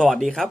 สวัสดีครับ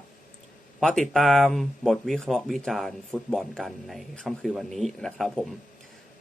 มาติดตามบทวิเคราะห์วิจารณ์ฟุตบอลกันในค่ำคืนวันนี้นะครับผม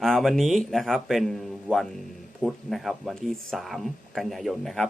อ่าวันนี้นะครับเป็นวันพุธนะครับวันที่ 3 กันยายนนะครับ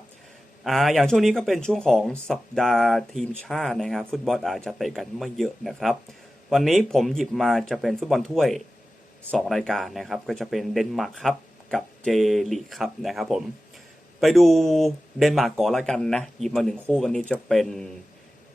อ่าอย่างช่วงนี้ก็เป็นช่วงของสัปดาห์ทีมชาตินะครับฟุตบอลอาจจะเตะกันไม่เยอะนะครับ วันนี้ผมหยิบมาจะเป็นฟุตบอลถ้วย 2 รายการนะครับ ก็จะเป็นเดนมาร์กครับกับเจลีครับนะครับผมไปดูเดนมาร์กก่อนละกันนะหยิบมาหนึ่งคู่วันนี้จะเป็น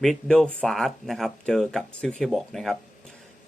มิดเดิลฟาสนะครับเจอกับซิลเคบอกนะครับ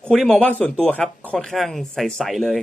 คู่นี้มองว่าส่วนตัวครับค่อนข้างใสๆเลย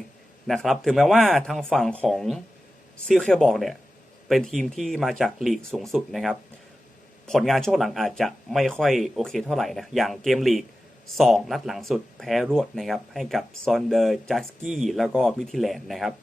นะครับถึงแม้ว่าทางฝั่งของซิลเคบอกเนี่ยเป็นทีมที่มาจากลีกสูงสุดนะครับ ผลงานช่วงหลังอาจจะไม่ค่อยโอเคเท่าไหร่นะอย่างเกมลีก 2 นัดหลังสุดแพ้รวดนะครับ ให้กับซอนเดอร์จัสกี้แล้วก็มิทิแลนด์นะครับ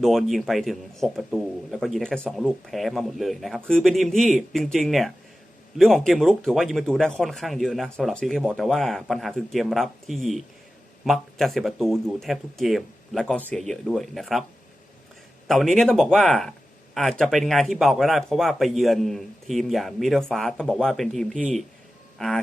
โดนยิงไปถึง 6 ประตู แล้วก็ยิงได้แค่ 2 ลูกแพ้มาหมดเลยนะครับ คือเป็นทีมที่จริง ๆ เนี่ย เรื่องของเกมรุกถือว่ายิงประตูได้ค่อนข้างเยอะนะสำหรับซีเคบอกแต่ว่าปัญหาคือเกมรับที่มักจะเสียประตูอยู่แทบทุกเกม แล้วก็เสียเยอะด้วยนะครับ แต่วันนี้เนี่ยต้องบอกว่าอาจจะเป็นงานที่เบาก็ได้ เพราะว่าไปเยือนทีมอย่างมิเดอร์ฟาสต้องบอกว่าเป็นทีมที่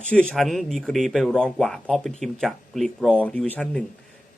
ชื่อชั้นดีกรีเป็นรองกว่า เพราะเป็นทีมจากลีกรองดิวิชั่นหนึ่ง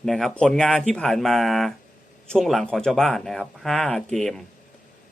นะครับผลงานที่ผ่านมาช่วงหลังของเจ้าบ้านนะครับ 5 เกม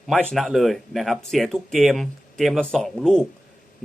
ไม่ชนะเลยนะครับ เสียทุกเกมเกมละ 2 ลูก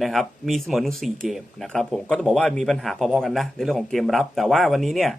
นะครับมีเสมอถึง4เกมนะครับผมก็ต้องบอกว่ามีปัญหาพอๆกันนะในเรื่องของเกมรับ แต่ว่าวันนี้เนี่ย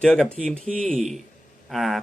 เจอกับทีมที่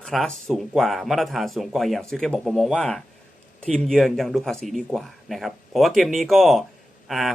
คลาสสูงกว่ามาตรฐานสูงกว่าอย่างซิเกบอกผมมองว่าทีมเยือนยังดูภาษีดีกว่านะครับเพราะว่าเกมนี้ก็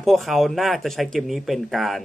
พวกเขาน่าจะใช้เกมนี้เป็นการ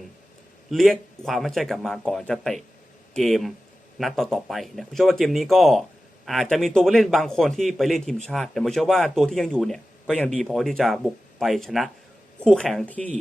เรียกความมั่นใจกลับมาก่อนจะเตะเกมนัดต่อๆไปนะผมเชื่อว่าเกมนี้ก็อาจจะมีตัวผู้เล่นบางคนที่ไปเล่นทีมชาติ แต่ผมเชื่อว่าตัวที่ยังอยู่เนี่ยก็ยังดีพอที่จะบุกไปชนะ คู่แข่งที่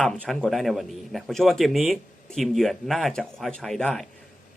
ต่ำชั้นกว่าได้ในวันนี้นะผมเชื่อว่าเกมนี้ทีมเยือนน่าจะคว้าชัยได้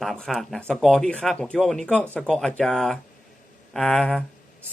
ตามคาดนะสกอร์ที่คาดผมคิดว่าวันนี้ก็สกอร์อาจจะอ่า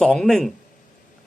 สองหนึ่ง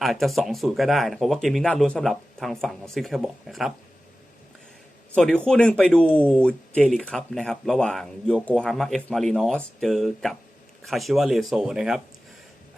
อาจจะสองศูนย์ก็ได้นะเพราะว่าเกมนี้น่าลุ้นสำหรับทางฝั่งของซิกเคบอกนะครับ ส่วนอีกคู่หนึ่งไปดูเจลิกครับนะครับ ระหว่างโยโกฮาม่าเอฟมารินอสเจอกับคาชิวาเลโซนะครับ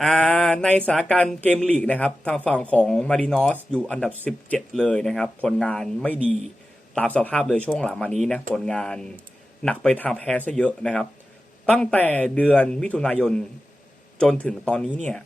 อ่าในสถานการณ์เกมลีกนะครับ ทางฝั่งของมารินอสอยู่อันดับ 17 เลยนะครับ ผลงานไม่ดีตามสภาพเลยช่วงหลังมานี้นะผลงานหนักไปทางแพ้ซะเยอะนะครับ ตั้งแต่เดือนมิถุนายนจนถึงตอนนี้เนี่ย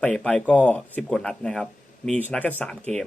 เตะไปก็ 10 กว่านัดนะครับ มีชนะแค่3เกม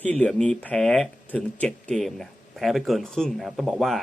ที่เหลือมีแพ้ถึง 7 เกมนะแพ้ไปเกินครึ่งนะครับต้องบอกว่า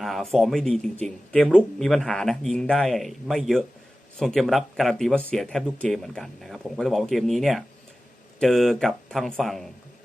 อ่าฟอร์มไม่ดีจริง ๆ เกมรุกมีปัญหานะยิงได้ไม่เยอะ ส่วนเกมรับการันตีว่าเสียแทบทุกเกมเหมือนกันนะครับผมก็จะบอกว่าเกมนี้เนี่ยเจอกับทางฝั่ง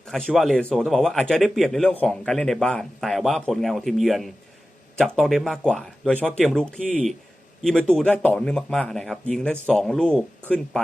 คาชิวาเลโซต้องบอกว่าอาจจะได้เปรียบในเรื่องของการเล่นในบ้าน แต่ว่าผลงานของทีมเยือนจับต้องได้มากกว่า โดยเฉพาะเกมรุกที่ยิงประตูได้ต่อเนื่องมากๆนะครับ ยิงได้ 2 ลูกขึ้นไป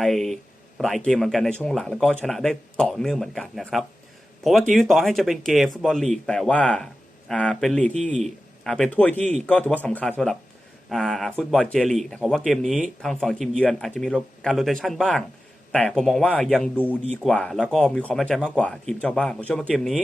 หลายเกมเหมือนกันในช่วงหลังแล้วก็ชนะได้ต่อเนื่องเหมือนกันนะครับ เพราะว่าเกมที่ต่อให้จะเป็นเกมฟุตบอลลีกแต่ว่าอ่าเป็นลีกที่อ่าเป็นถ้วยที่ก็ถือว่าสำคัญสำหรับ ฟุตบอลเจลีกนะเพราะว่าเกมนี้ทางฝั่งทีมเยือนอาจจะมีการโรเตชันบ้าง แต่ผมมองว่ายังดูดีกว่า แล้วก็มีความมั่นใจมากกว่าทีมเจ้าบ้านผมเชื่อว่าเกมนี้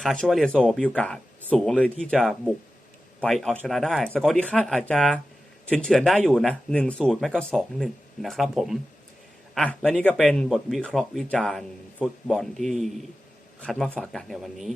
คาชวาเลโซมีโอกาสสูงเลยที่จะบุกไปเอาชนะได้ สกอร์ที่คาดอาจจะเฉือนๆได้อยู่นะหนึ่งสูตรไม่ก็สองหนึ่งนะครับผมอะและนี่ก็เป็นบทวิเคราะห์วิจารณ์ฟุตบอลที่คัดมาฝากกันในวันนี้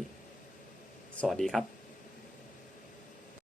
สวัสดีครับ